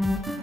Mm-hmm.